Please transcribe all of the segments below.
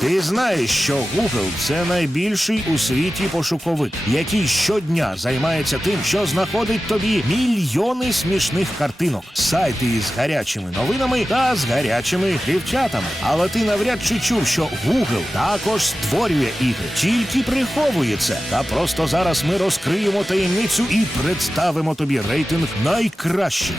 Ти знаєш, що Google – це найбільший у світі пошуковик, який щодня займається тим, що знаходить тобі мільйони смішних картинок, сайти із гарячими новинами та з гарячими дівчатами. Але ти навряд чи чув, що Google також створює ігри, тільки приховує це. Та просто зараз ми розкриємо таємницю і представимо тобі рейтинг найкращих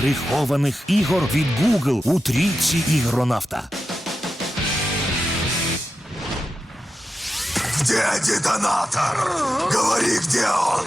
прихованих ігор від Google у трійці ігронавта. Где детонатор? Говори, где он?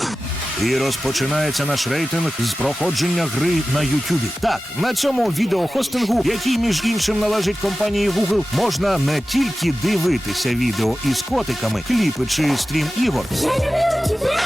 І розпочинається наш рейтинг з проходження гри на Ютубі. Так, на цьому відеохостингу, який між іншим належить компанії Google, можна не тільки дивитися відео із котиками, кліпи чи стрім ігор, Я люблю тебя,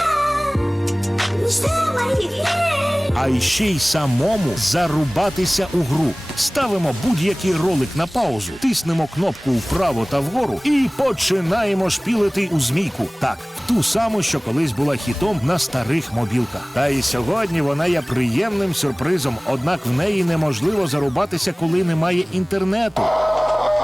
мечта дней. А ще й самому зарубатися у гру. Ставимо будь-який ролик на паузу, тиснемо кнопку вправо та вгору і починаємо шпілити у змійку. Так, ту саму, що колись була хітом на старих мобілках. Та і сьогодні вона є приємним сюрпризом, однак в неї неможливо зарубатися, коли немає інтернету.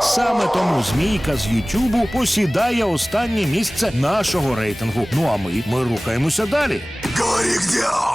Саме тому змійка з Ютубу посідає останнє місце нашого рейтингу. Ну а ми, ми рухаємося далі. Говори, где?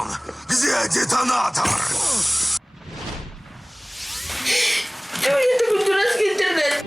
Где детонатор? У меня такой дурацкий интернет.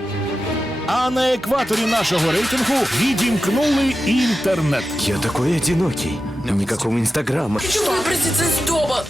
А на екваторі нашого рейтингу відімкнули інтернет. Я такой одинокий. Никакого инстаграма. Хочу выброситься из дома.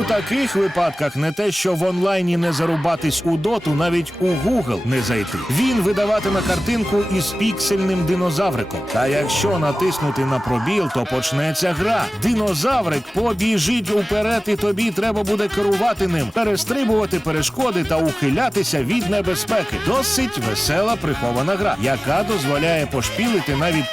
У таких випадках не те, що в онлайні не зарубатись у доту, навіть у Google не зайти. Він видаватиме картинку із піксельним динозавриком. Та якщо натиснути на пробіл, то почнеться гра. Динозаврик побіжить уперед, і тобі треба буде керувати ним, перестрибувати перешкоди та ухилятися від небезпеки. Досить весела прихована гра, яка дозволяє пошпілити навіть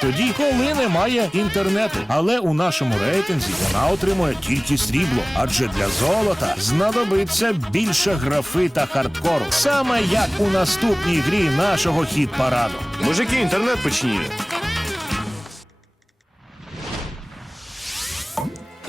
тоді, коли немає інтернету. Але у нашому рейтинзі вона отримує тільки срібло, адже для золота знадобиться більше графи та хардкору. Саме як у наступній грі нашого хіт параду. Мужики інтернет починили.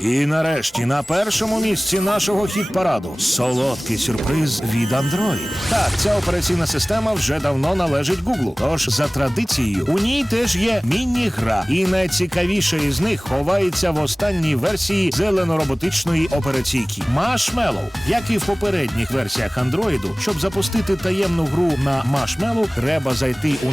І нарешті на першому місці нашого хіт-параду солодкий сюрприз від Android. Так, ця операційна система вже давно належить Google. Тож за традицією у ній теж є міні-гра, і найцікавіша із них ховається в останній версії зелено-роботичної операційки Marshmallow. Як і в попередніх версіях Android, щоб запустити таємну гру на Marshmallow, треба зайти у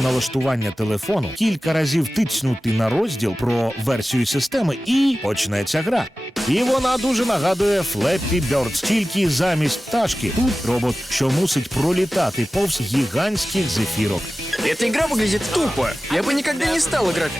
налаштування телефону, кілька разів тицнути на розділ про версію системи, і почнеться гра. І вона дуже нагадує Flappy Bird, тільки замість пташки тут робот, що мусить пролітати повз гігантських зефірок. Эта игра выглядит тупо. Я бы никогда не стал играть.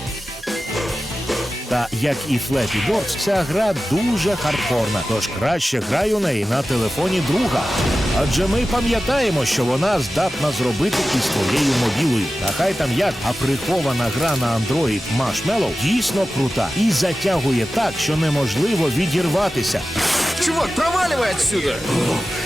Та як і Flappy Bird, ця гра дуже хардкорна, тож краще грай у неї на телефоні друга. Адже ми пам'ятаємо, що вона здатна зробити із твоєю мобілою. Та хай там як, а прихована гра на Android Marshmallow дійсно крута і затягує так, що неможливо відірватися. Чувак, проваливай отсюда!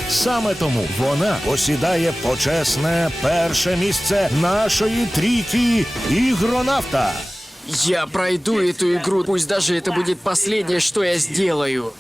Саме тому вона посідає почесне перше місце нашої трійки ігронавта. Я пройду эту игру, пусть даже это будет последнее, что я сделаю.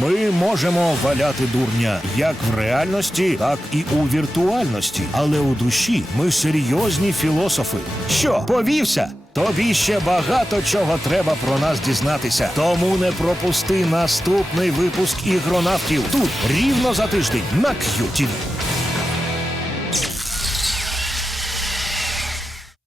Ми можемо валяти дурня як в реальності, так і у віртуальності. Але у душі ми серйозні філософи. Що, повівся? Тобі ще багато чого треба про нас дізнатися. Тому не пропусти наступний випуск ігронавтів тут рівно за тиждень на QTV.